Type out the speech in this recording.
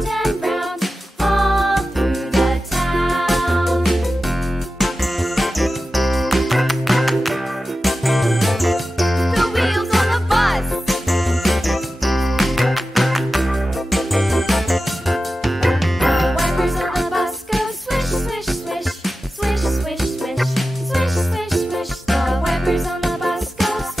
mountain.